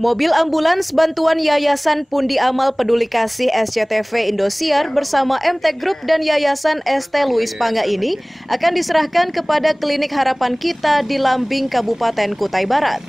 Mobil ambulans bantuan Yayasan Pundi Amal Peduli Kasih SCTV Indosiar bersama MT Group dan Yayasan ST Luis Pangga ini akan diserahkan kepada Klinik Harapan Kita di Lambing, Kabupaten Kutai Barat.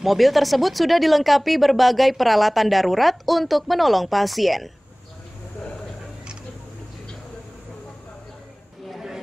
Mobil tersebut sudah dilengkapi berbagai peralatan darurat untuk menolong pasien.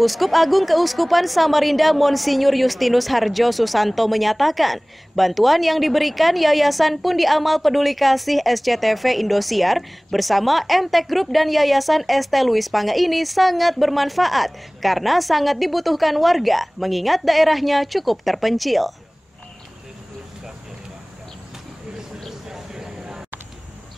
Uskup Agung Keuskupan Samarinda Monsinyur Justinus Harjo Susanto menyatakan, bantuan yang diberikan Yayasan Pundi Amal Peduli Kasih SCTV Indosiar bersama MTEK Group dan Yayasan ST Luis Pangga ini sangat bermanfaat karena sangat dibutuhkan warga mengingat daerahnya cukup terpencil.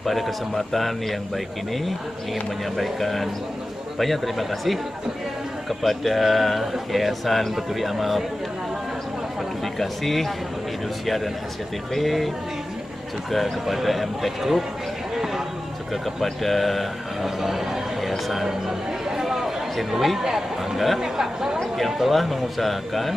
Pada kesempatan yang baik ini ingin menyampaikan banyak terima kasih kepada Yayasan Peduli Amal Peduli Kasih, Indonesia dan SCTV, juga kepada MT Group, juga kepada um, Yayasan Louis Mangga yang telah mengusahakan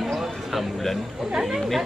ambulan unit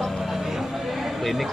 um, klinik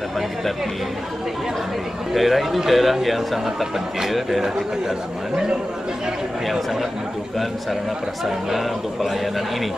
harapan kita di daerah itu daerah yang sangat terpencil, daerah di pedalaman yang sangat membutuhkan sarana prasarana untuk pelayanan ini.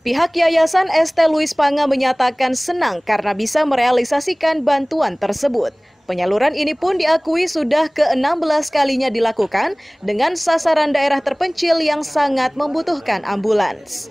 Pihak Yayasan ST Luis Panga menyatakan senang karena bisa merealisasikan bantuan tersebut. Penyaluran ini pun diakui sudah ke-16 kalinya dilakukan dengan sasaran daerah terpencil yang sangat membutuhkan ambulans.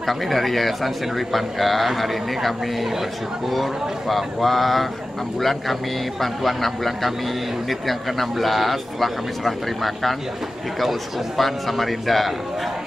Kami dari Yayasan Senuri Panka hari ini kami bersyukur bahwa ambulan kami, bantuan ambulan kami unit yang ke-16 telah kami serah terimakan di Keuskupan Samarinda.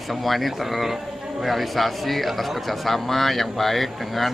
Semua ini terrealisasi atas kerjasama yang baik dengan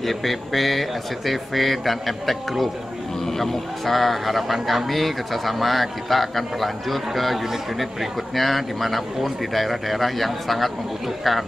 YPP, SCTV, dan MTEK Group. Kamu harapan kami kerjasama kita akan berlanjut ke unit-unit berikutnya di mana pun di daerah-daerah yang sangat membutuhkan.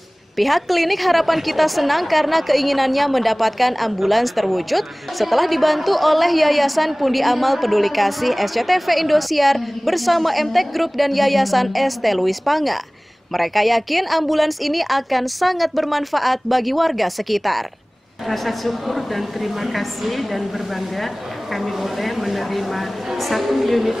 Pihak klinik harapan kita senang karena keinginannya mendapatkan ambulans terwujud setelah dibantu oleh Yayasan Pundi Amal Peduli Kasih SCTV Indosiar bersama MTEK Group dan Yayasan ST Luis Panga. Mereka yakin ambulans ini akan sangat bermanfaat bagi warga sekitar. Rasa syukur dan terima kasih dan berbangga kami boleh menerima satu unit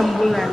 ambulan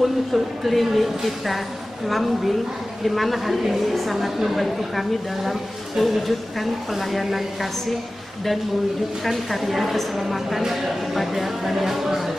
untuk klinik kita Lambing, di mana hal ini sangat membantu kami dalam mewujudkan pelayanan kasih dan mewujudkan karya keselamatan kepada banyak orang.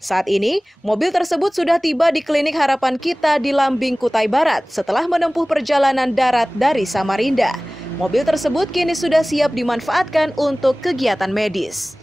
Saat ini, mobil tersebut sudah tiba di klinik harapan kita di Lambing, Kutai Barat setelah menempuh perjalanan darat dari Samarinda. Mobil tersebut kini sudah siap dimanfaatkan untuk kegiatan medis.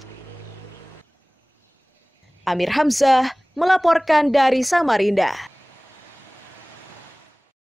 Amir Hamzah, melaporkan dari Samarinda.